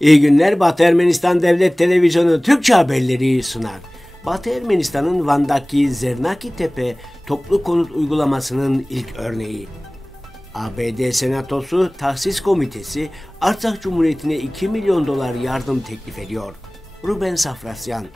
İyi günler Batı Ermenistan Devlet Televizyonu Türkçe haberleri sunar. Batı Ermenistan'ın Van'daki Zernaki Tepe toplu konut uygulamasının ilk örneği. ABD Senatosu Tahsis Komitesi Artsakh Cumhuriyeti'ne 2 milyon dolar yardım teklif ediyor. Ruben Safrasyan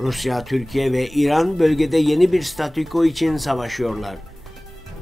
Rusya, Türkiye ve İran bölgede yeni bir statüko için savaşıyorlar.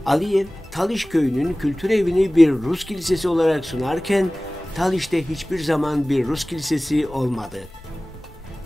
Aliyev, Taliş köyünün kültür evini bir Rus kilisesi olarak sunarken Taliş'te hiçbir zaman bir Rus kilisesi olmadı.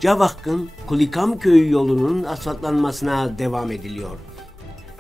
Cavakk'ın Kulikam köyü yolunun asfaltlanmasına devam ediliyor.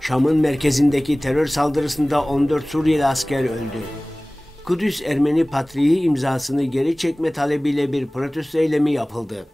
Şam'ın merkezindeki terör saldırısında 14 Suriyeli asker öldü. Kudüs Ermeni Patriği imzasını geri çekme talebiyle bir protesto eylemi yapıldı.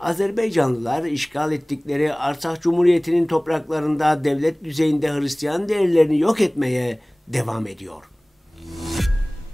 Azerbaycanlılar işgal ettikleri Artsakh Cumhuriyeti'nin topraklarında devlet düzeyinde Hristiyan değerlerini yok etmeye devam ediyor.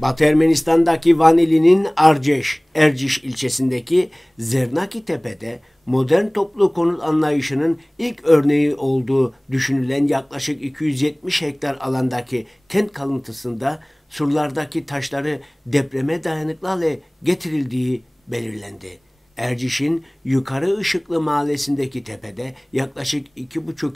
Batı Ermenistan'daki Vanili'nin Arceş, Erciş ilçesindeki Zernaki Tepe'de modern toplu konut anlayışının ilk örneği olduğu düşünülen yaklaşık 270 hektar alandaki kent kalıntısında surlardaki taşları depreme dayanıklı hale getirildiği belirlendi. Erciş'in Yukarı Işıklı mahallesindeki tepede yaklaşık 2,5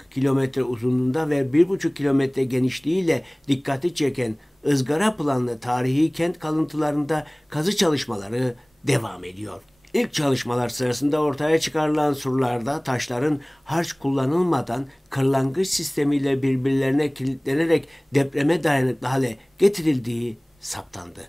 kilometre uzunluğunda ve 1,5 kilometre genişliğiyle dikkati çeken ızgara planlı tarihi kent kalıntılarında kazı çalışmaları devam ediyor. İlk çalışmalar sırasında ortaya çıkarılan surlarda taşların harç kullanılmadan kırlangıç sistemiyle birbirlerine kilitlenerek depreme dayanıklı hale getirildiği saptandı.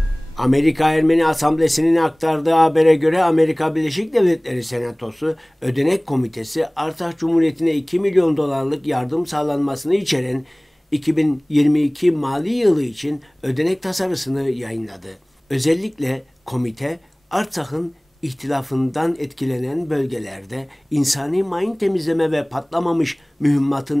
Amerika Ermeni Asamblesi'nin aktardığı habere göre Amerika Birleşik Devletleri Senatosu Ödenek Komitesi Artsakh Cumhuriyeti'ne 2 milyon dolarlık yardım sağlanmasını içeren 2022 mali yılı için ödenek tasarısını yayınladı. Özellikle komite Artsakh'ın ihtilafından etkilenen bölgelerde insani mayın temizleme ve patlamamış mühimmatın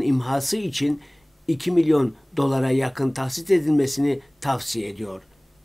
imhası için 2 milyon dolara yakın tahsis edilmesini tavsiye ediyor.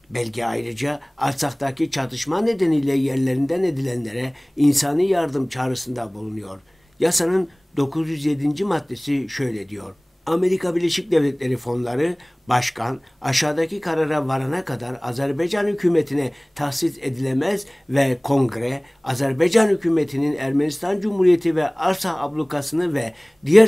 Belge ayrıca Artsak'taki çatışma nedeniyle yerlerinden edilenlere insani yardım çağrısında bulunuyor. Yasanın 907. maddesi şöyle diyor. Amerika Birleşik Devletleri fonları başkan aşağıdaki karara varana kadar Azerbaycan hükümetine tahsis edilemez ve kongre Azerbaycan hükümetinin Ermenistan Cumhuriyeti ve arsa ablukasını ve diğer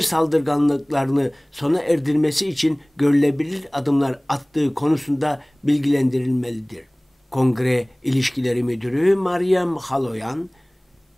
saldırganlıklarını sona erdirmesi için görülebilir adımlar attığı konusunda bilgilendirilmelidir. Kongre İlişkileri Müdürü Mariam Haloyan,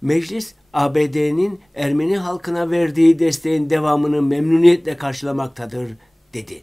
Meclis ABD'nin Ermeni halkına verdiği desteğin devamını memnuniyetle karşılamaktadır, dedi.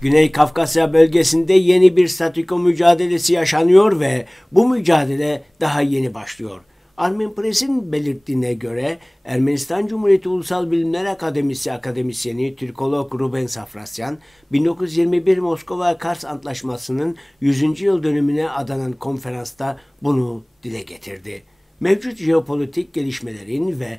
Güney Kafkasya bölgesinde yeni bir statüko mücadelesi yaşanıyor ve bu mücadele daha yeni başlıyor. Armen Press'in belirttiğine göre Ermenistan Cumhuriyeti Ulusal Bilimler Akademisi akademisyeni Türkolog Ruben Safrasyan, 1921 Moskova-Kars Antlaşması'nın 100. yıl dönümüne adanan konferansta bunu dile getirdi mevcut jeopolitik gelişmelerin ve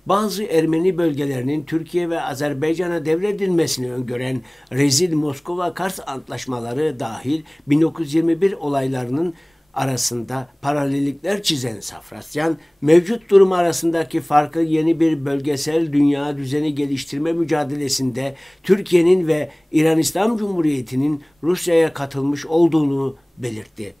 bazı Ermeni bölgelerinin Türkiye ve Azerbaycan'a devredilmesini öngören rezil Moskova-Kars antlaşmaları dahil 1921 olaylarının arasında paralellikler çizen Safrasyan, mevcut durum arasındaki farkı yeni bir bölgesel dünya düzeni geliştirme mücadelesinde Türkiye'nin ve İran İslam Cumhuriyeti'nin Rusya'ya katılmış olduğunu belirtti.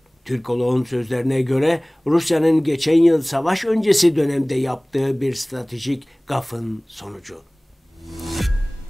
Türkoloğun sözlerine göre Rusya'nın geçen yıl savaş öncesi dönemde yaptığı bir stratejik gafın sonucu.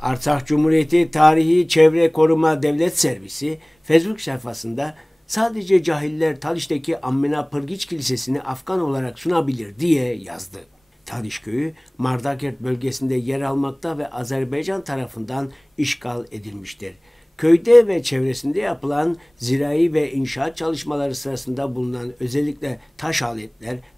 Artsakh Cumhuriyeti Tarihi Çevre Koruma Devlet Servisi Facebook sayfasında sadece cahiller Taliş'teki Ammena Pırgiç Kilisesi'ni Afgan olarak sunabilir diye yazdı. Taliş köyü Mardakert bölgesinde yer almakta ve Azerbaycan tarafından işgal edilmiştir. Köyde ve çevresinde yapılan zirai ve inşaat çalışmaları sırasında bulunan özellikle taş aletler,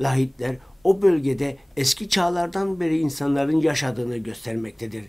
lahitler o bölgede eski çağlardan beri insanların yaşadığını göstermektedir.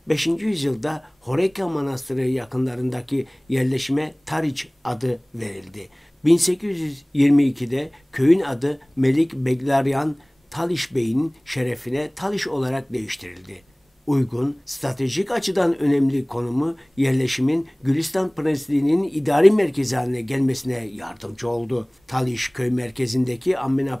5. yüzyılda Horeka Manastırı yakınlarındaki yerleşime Tariç adı verildi. 1822'de köyün adı Melik Beglaryan Taliş Bey'in şerefine Taliş olarak değiştirildi uygun, stratejik açıdan önemli konumu yerleşimin Gülistan Prensliği'nin idari merkezi haline gelmesine yardımcı oldu. Taliş köy merkezindeki Ammena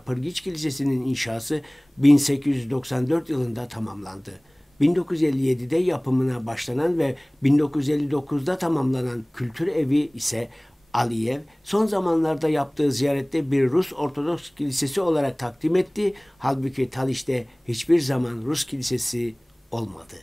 Pırgiç Kilisesi'nin inşası 1894 yılında tamamlandı. 1957'de yapımına başlanan ve 1959'da tamamlanan kültür evi ise Aliyev son zamanlarda yaptığı ziyarette bir Rus Ortodoks Kilisesi olarak takdim etti. Halbuki Taliş'te hiçbir zaman Rus kilisesi olmadı.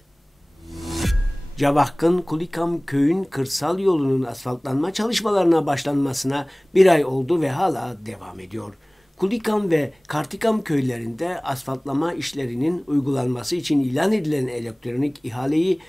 Cavahk'ın Kulikam köyün kırsal yolunun asfaltlanma çalışmalarına başlanmasına bir ay oldu ve hala devam ediyor. Kulikam ve Kartikam köylerinde asfaltlama işlerinin uygulanması için ilan edilen elektronik ihaleyi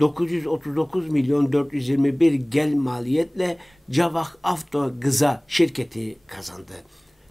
939 milyon 421 gel maliyetle Cavah Avto Gıza şirketi kazandı.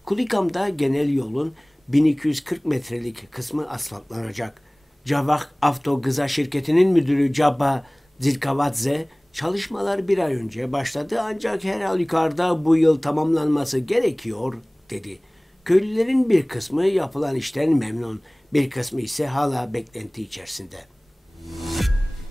Kulikam'da genel yolun 1240 metrelik kısmı asfaltlanacak. Cavah Avto Gıza şirketinin müdürü Cabba Zilkavadze çalışmalar bir ay önce başladı ancak her halükarda bu yıl tamamlanması gerekiyor dedi. Köylülerin bir kısmı yapılan işten memnun, bir kısmı ise hala beklenti içerisinde.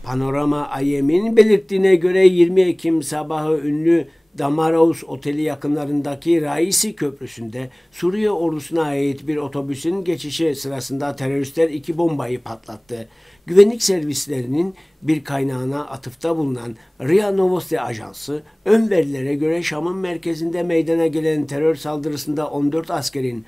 Panorama Ayem'in belirttiğine göre 20 Ekim sabahı ünlü Damaros Oteli yakınlarındaki Raisi Köprüsü'nde Suriye ordusuna ait bir otobüsün geçişi sırasında teröristler iki bombayı patlattı. Güvenlik servislerinin bir kaynağına atıfta bulunan RIA Novosti Ajansı, ön verilere göre Şam'ın merkezinde meydana gelen terör saldırısında 14 askerin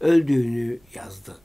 öldüğünü yazdı.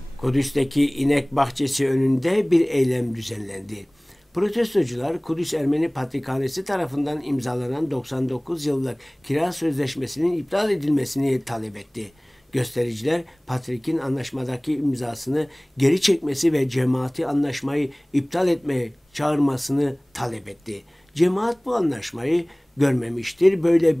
Kudüs'teki inek bahçesi önünde bir eylem düzenlendi. Protestocular Kudüs Ermeni Patrikhanesi tarafından imzalanan 99 yıllık kira sözleşmesinin iptal edilmesini talep etti. Göstericiler Patrik'in anlaşmadaki imzasını geri çekmesi ve cemaati anlaşmayı iptal etmeye çağırmasını talep etti. Cemaat bu anlaşmayı görmemiştir. Böyle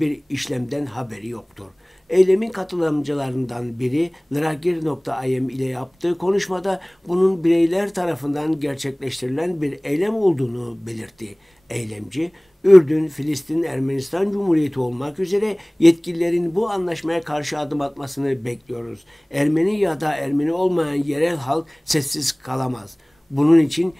bir işlemden haberi yoktur. Eylemin katılımcılarından biri Liragir.im ile yaptığı konuşmada bunun bireyler tarafından gerçekleştirilen bir eylem olduğunu belirtti. Eylemci, Ürdün, Filistin, Ermenistan Cumhuriyeti olmak üzere yetkililerin bu anlaşmaya karşı adım atmasını bekliyoruz. Ermeni ya da Ermeni olmayan yerel halk sessiz kalamaz. Bunun için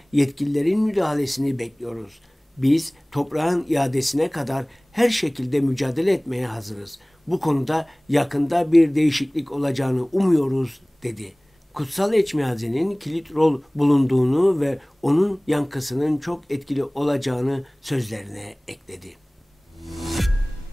yetkililerin müdahalesini bekliyoruz. Biz toprağın iadesine kadar her şekilde mücadele etmeye hazırız. Bu konuda yakında bir değişiklik olacağını umuyoruz dedi. Kutsal Eçmiyazi'nin kilit rol bulunduğunu ve onun yankısının çok etkili olacağını sözlerine ekledi.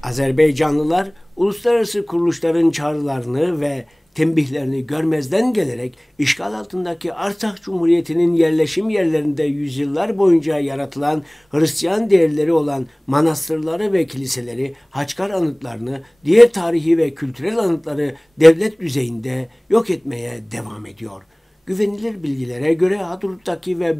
Azerbaycanlılar uluslararası kuruluşların çağrılarını ve tembihlerini görmezden gelerek işgal altındaki Arsak Cumhuriyeti'nin yerleşim yerlerinde yüzyıllar boyunca yaratılan Hristiyan değerleri olan manastırları ve kiliseleri, haçkar anıtlarını, diğer tarihi ve kültürel anıtları devlet düzeyinde yok etmeye devam ediyor. Güvenilir bilgilere göre Hadrut'taki ve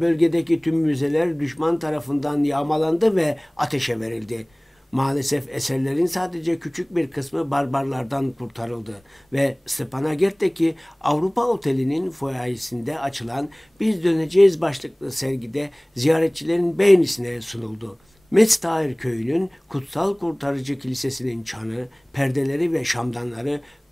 bölgedeki tüm müzeler düşman tarafından yağmalandı ve ateşe verildi. Maalesef eserlerin sadece küçük bir kısmı barbarlardan kurtarıldı ve Stepanakert'teki Avrupa Oteli'nin foyayesinde açılan Biz Döneceğiz başlıklı sergide ziyaretçilerin beğenisine sunuldu. Metztair köyünün Kutsal Kurtarıcı Kilisesi'nin çanı, perdeleri ve şamdanları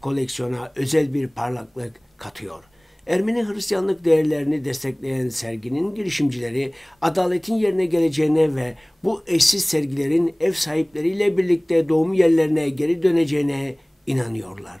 koleksiyona özel bir parlaklık katıyor. Ermeni Hristiyanlık değerlerini destekleyen serginin girişimcileri adaletin yerine geleceğine ve bu eşsiz sergilerin ev sahipleriyle birlikte doğum yerlerine geri döneceğine inanıyorlar.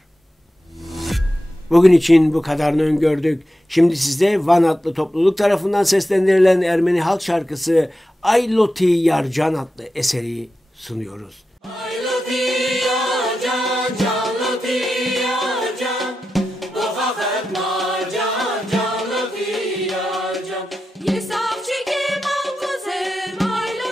Bugün için bu kadarını öngördük. Şimdi size Van adlı topluluk tarafından seslendirilen Ermeni halk şarkısı Ayloti Yarcan adlı eseri sunuyoruz. Ayloti